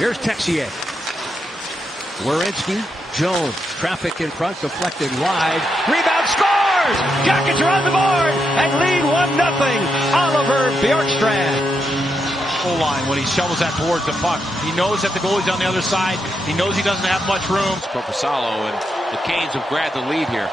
Here's Texier. Werenski, Jones, traffic in front, deflected wide. Rebound scores! Jackets are on the board and lead 1 nothing. Oliver Bjorkstrand. Goal line when he shovels that towards the puck. He knows that the goalie's on the other side. He knows he doesn't have much room. Korpisalo and the Canes have grabbed the lead here.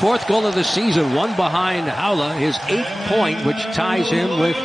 Fourth goal of the season, one behind Howla, his eighth point, which ties him with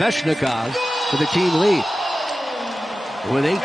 Svechnikov for the team lead. With eight,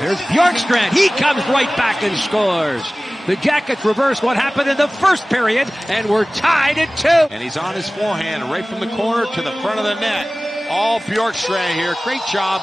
there's Bjorkstrand. He comes right back and scores. The Jackets reverse what happened in the first period, and we're tied at two. And he's on his forehand right from the corner to the front of the net. All Bjorkstrand here. Great job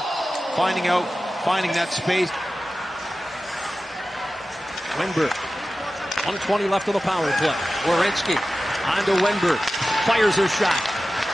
finding out, finding that space. Wennberg. 120 left of the power play. Werenski on to Wennberg. Fires a shot.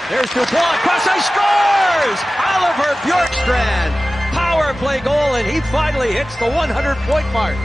There's Dubois. Cross ice scores! Oliver Bjorkstrand. Power play goal, and he finally hits the 100 point mark.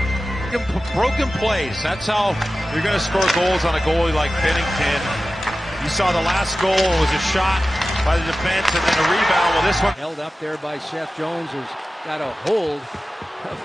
Broken plays. That's how you're going to score goals on a goalie like Binnington. You saw the last goal was a shot by the defense and then a rebound. Well, this one held up there by Seth Jones, who's got a hold of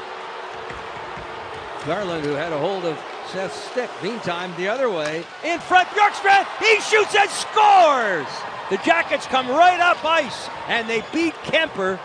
Garland, who had a hold of Seth's stick. Meantime, the other way. In front, Bjorkstrand, he shoots and scores! The Jackets come right up ice, and they beat Kuemper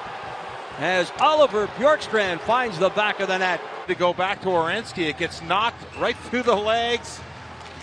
as Oliver Bjorkstrand finds the back of the net. To go back to Werenski, it gets knocked right through the legs.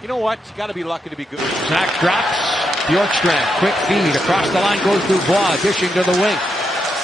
You know what? You got to be lucky to be good. Zach drops. Bjorkstrand, quick feed across the line goes Dubois, dishing to the wing.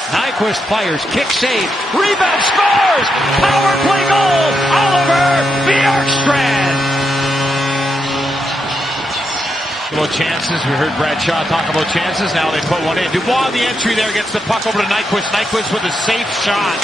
Nyquist fires, kick save, rebound scores! Power play goal! Oliver Bjorkstrand! About chances, we heard Brad Shaw talk about chances. Now they put one in. Dubois on the entry there gets the puck over to Nyquist. Nyquist with a safe shot.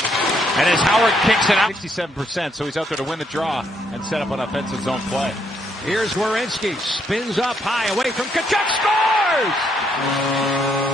And as Howard kicks it out, 67%, so he's out there to win the draw and set up an offensive zone play. Here's Werenski, spins up high away from Tkachuk, scores!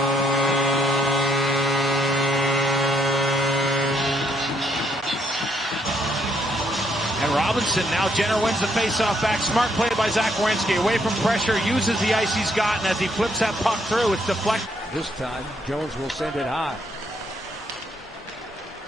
Robinson, now Jenner wins the faceoff back. Smart play by Zach Werenski. Away from pressure, uses the ice he's got, and as he flips that puck through, it's deflected. This time, Jones will send it high.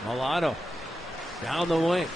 Milano, down the wing.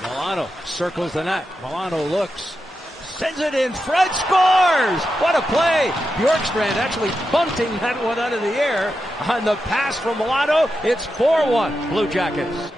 Milano circles the net. Milano looks, sends it in Fred scores! What a play! Bjorkstrand actually bunting that one out of the air on the pass from Milano. It's 4-1 Blue Jackets.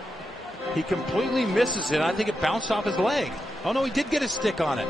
He completely misses it. I think it bounced off his leg. Oh no, he did get a stick on it.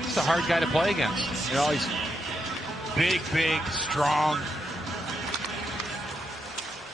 It's a hard guy to play against. You know, he's big, big, strong,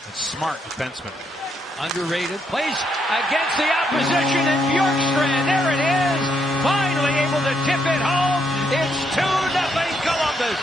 and smart defenseman. Underrated. Plays against the opposition and Bjorkstrand. There it is. Finally able to tip it home. It's 2 nothing Columbus.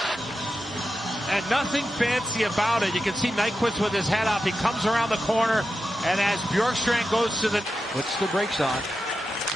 And nothing fancy about it. You can see Nyquist with his head up. He comes around the corner. And as Bjorkstrand goes to the... Puts the brakes on.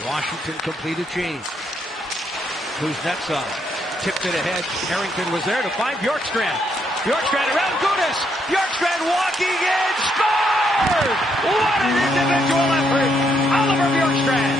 Washington completed change. Kuznetsov tipped it ahead. Harrington was there to find Bjorkstrand. Bjorkstrand around Gudas. Bjorkstrand walking in. Scores! What an individual effort. Oliver Bjorkstrand.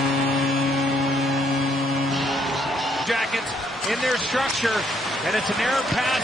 Jackets in their structure. And it's an error pass.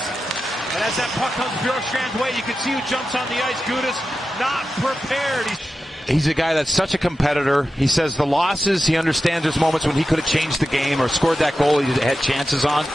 And as that puck comes Bjorkstrand's way, you can see who jumps on the ice. Gudas not prepared. He's He's a guy that's such a competitor. He says the losses, he understands there's moments when he could have changed the game or scored that goal he had chances on.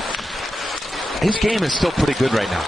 His game is still pretty good right now.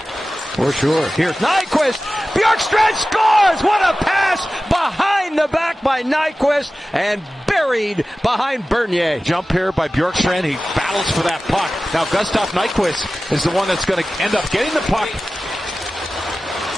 For sure. Here's Nyquist. Bjorkstrand scores! What a pass behind the back by Nyquist and buried behind Bernier. Jump here by Bjorkstrand. He battles for that puck. Now Gustav Nyquist is the one that's going to end up getting the puck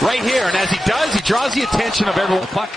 right here. And as he does, he draws the attention of everyone. Puck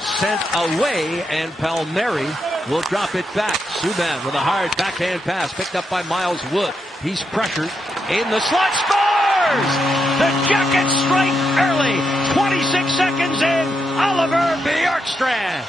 sent away, and Palmieri will drop it back. Subban with a hard backhand pass picked up by Miles Wood. He's pressured in the slot, scores! The Jackets strike early. 26 seconds in, Oliver Bjorkstrand.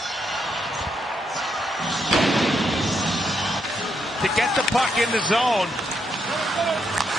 To get the puck in the zone.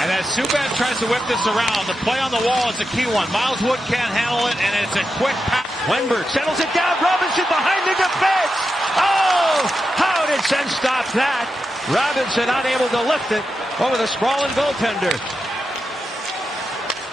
And as Subban tries to whip this around, the play on the wall is a key one. Miles Wood can't handle it, and it's a quick pass. Wennberg settles it down. Robinson behind the defense. Oh, how did Sen stop that? Robinson unable to lift it over the sprawling goaltender.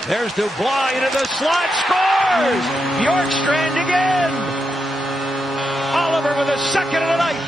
There's Dubois into the slot. Scores! Bjorkstrand again. Oliver with a second of the night.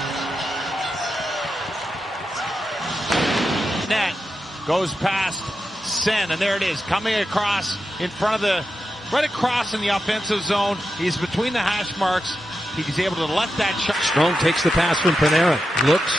Net goes past Sen, and there it is, coming across in front of the, right across in the offensive zone. He's between the hash marks. He's able to let that shot. Strong takes the pass from Panarin. Looks,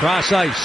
cross ice.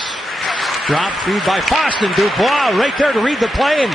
Drop feed by Boston. Dubois right there to read the play and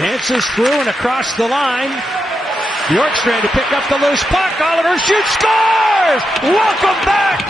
dances through and across the line. Bjorkstrand to pick up the loose puck. Oliver shoots, scores! Welcome back!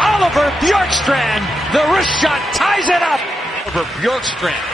Oliver Bjorkstrand. The wrist shot ties it up. Oliver Bjorkstrand.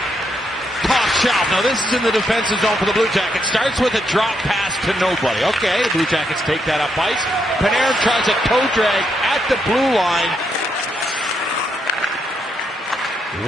Top shelf. Now this is in the defensive zone for the Blue Jackets. Starts with a drop pass to nobody. Okay, the Blue Jackets take that up ice. Panarin tries a toe drag at the blue line.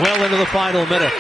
Well into the final minute.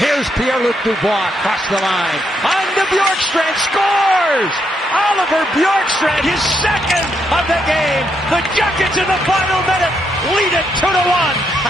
Here's Pierre-Luc Dubois across the line. On to Bjorkstrand, scores! Oliver Bjorkstrand, his second of the game. The Jackets in the final minute lead it 2 to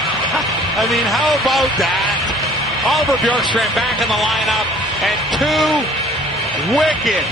1. I mean, how about that? Oliver Bjorkstrand back in the lineup and two wicked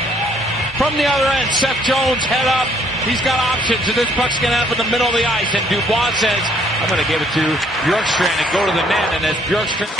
from the other end. Seth Jones head up. He's got options and this puck's going to end up in the middle of the ice and Dubois says, I'm going to give it to Bjorkstrand and go to the net and as Bjorkstrand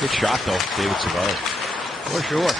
Good shot though, David Savard. For sure.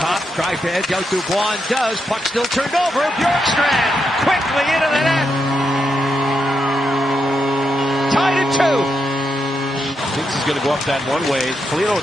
Top tries to edge out Dubois and does. Puck still turned over. Bjorkstrand quickly into the net. Two. Thinks he's going to go up that one way. Toledo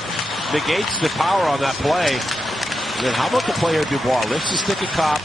negates the power on that play. And then how about the player Dubois? Lifts the stick of cop.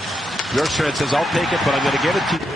Bjorkstrand says, I'll take it, but I'm going to give it to you.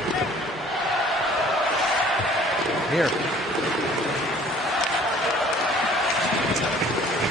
Here.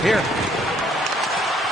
Here.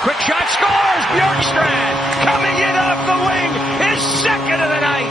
Quick shot scores! Bjorkstrand coming in off the wing, his second of the night.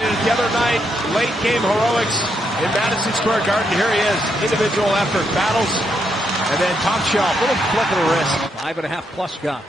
The other night, late game heroics in Madison Square Garden. Here he is, individual effort, battles, and then top shelf, little flick of the wrist. Five and a half plus guys.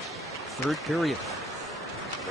Third period.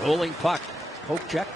Rolling puck. Poke check.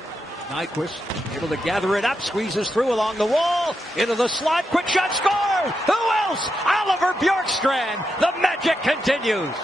Nyquist able to gather it up, squeezes through along the wall, into the slot, quick shot, score! Who else? Oliver Bjorkstrand. The magic continues.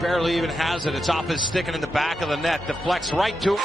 barely even has it. It's off his stick and in the back of the net. Deflects right to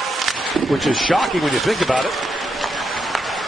Which is shocking when you think about it.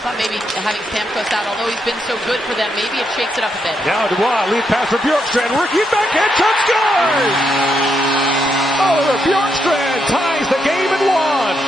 Thought maybe having Stamkos out, although he's been so good for them, maybe it shakes it up a bit. Now Dubois, lead pass for Bjorkstrand. Rookie backhand shot scores! Oliver Bjorkstrand ties the game at one.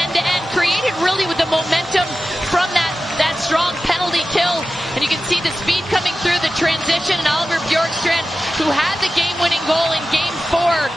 End to end, created really with the momentum from that, that strong penalty kill. And you can see the speed coming through the transition and Oliver Bjorkstrand, who had the game-winning goal in game four.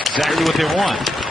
exactly what they want.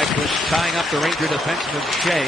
Nyquist tying up the Ranger defenseman Skjei.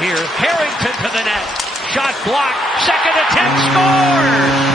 Here, Harrington to the net. Shot blocked. Second attempt scores!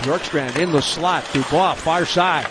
Bjorkstrand in the slot. Dubois, far side.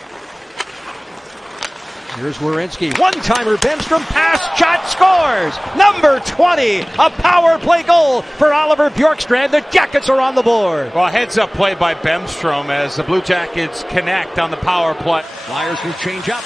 Here's Werenski. One-timer Bemstrom pass, shot scores! Number 20, a power play goal for Oliver Bjorkstrand. The Jackets are on the board. Well, heads up play by Bemstrom as the Blue Jackets connect on the power play. Flyers will change up.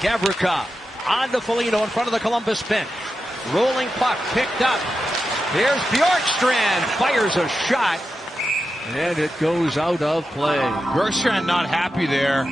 Gavrikov on to Foligno in front of the Columbus bench. Rolling puck picked up. Here's Bjorkstrand. Fires a shot. And it goes out of play. Bjorkstrand not happy there.